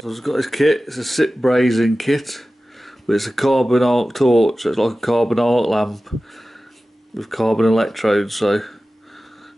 So I've got this kit, it's a SIP brazing kit, but it's a carbon arc torch, it's like a carbon arc lamp with carbon electrodes, so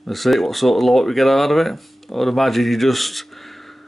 let's see what sort of light we get out of it. I would imagine you just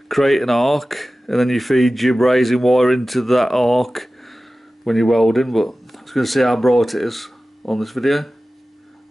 create an arc and then you feed your brazing wire into that arc when you're welding, but I was going to see how bright it is on this video.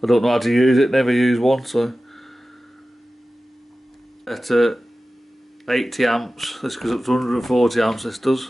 I don't know how to use it, never used one, so at uh, 80 amps, this goes up to 140 amps, this does.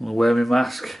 I'm wear my mask.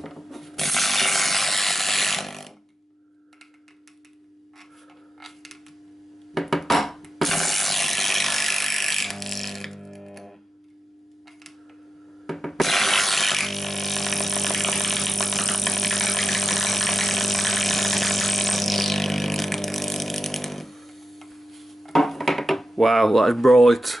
Wow, that is bright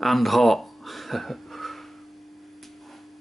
and hot. that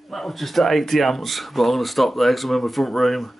was just at 80 amps, but I'm going to stop there because I'm in my front room